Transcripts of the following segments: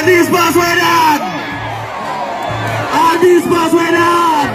Anies Baswedan! Anies Baswedan!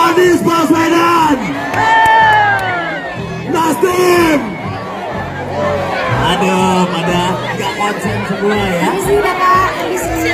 Anies Baswedan! Nasdem! Aduh, pada nggak konsen semua ya. Permisi Bapak, permisi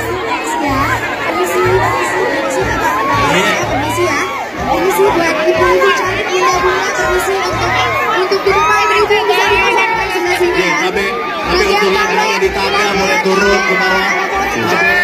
boleh turun bawah. Abe,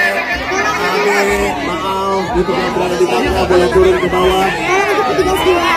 Abe, maaf, untuk yang berada di tangga boleh turun ke bawah. Tolong untuk petugas juga.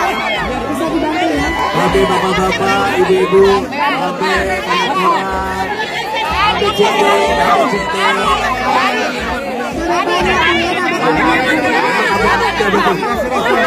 Bisa dibantu ya. Abe, bapak-bapak, ibu-ibu, Abe, anak-anak, Abe CT, Abe CT.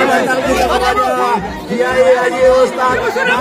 Datang juga kepada Kiai Haji Ustaz bersama.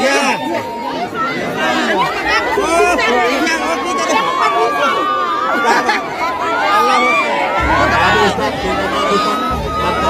Ya.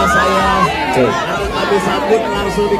Saya sambut langsung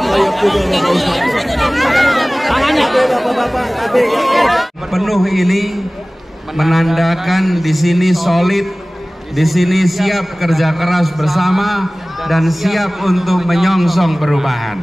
penuh ini menandakan di sini solid, di sini siap kerja keras bersama dan siap untuk menyongsong perubahan.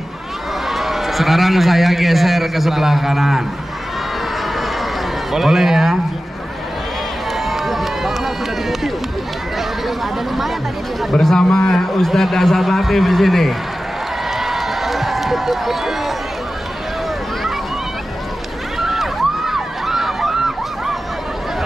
Sekarang saya geser ke sebelah kanan. Boleh ya? Bersama Ustadz Dasar Latif di sini.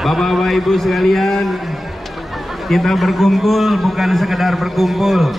Bapak-bapak Ibu sekalian, kita berkumpul bukan sekedar berkumpul.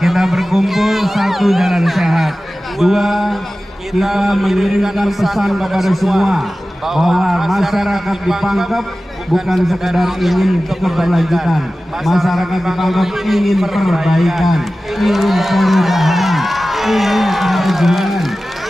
Kita berkumpul satu jalan sehat. Dua, kita mengirimkan pesan kepada semua bahwa masyarakat di Pangkep bukan sekedar ingin keberlanjutan. Masyarakat Pangkep ingin perbaikan, ingin perubahan, ingin kemajuan,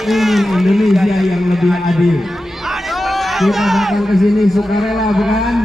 ingin Indonesia yang lebih adil. Kita datang ke sini sukarela bukan?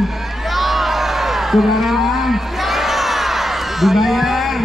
Sukarela? Dibayar?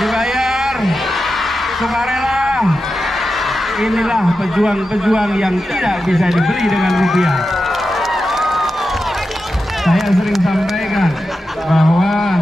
Dibayar? Sukarela? Inilah pejuang-pejuang yang tidak bisa dibeli dengan rupiah. Saya sering sampaikan bahwa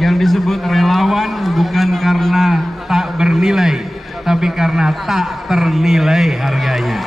yang disebut relawan bukan karena tak bernilai, tapi karena tak ternilai harganya.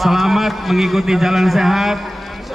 Selamat mengikuti jalan sehat.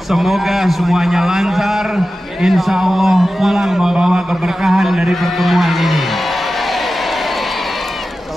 Semoga semuanya lancar. Insya Allah pulang membawa keberkahan dari pertemuan ini.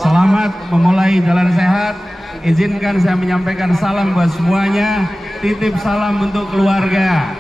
Selamat memulai jalan sehat. Izinkan saya menyampaikan salam buat semuanya. Titip salam untuk keluarga.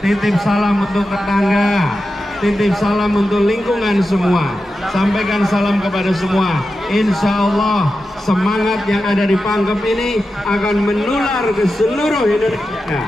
Titip salam untuk tetangga. Titip salam untuk lingkungan semua. Sampaikan salam kepada semua. Insya Allah semangat yang ada di Pangkep ini akan menular ke seluruh Indonesia.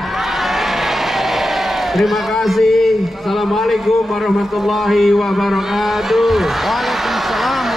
Terima kasih. Assalamualaikum warahmatullahi wabarakatuh. Waalaikumsalam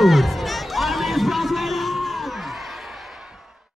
warahmatullahi wabarakatuh.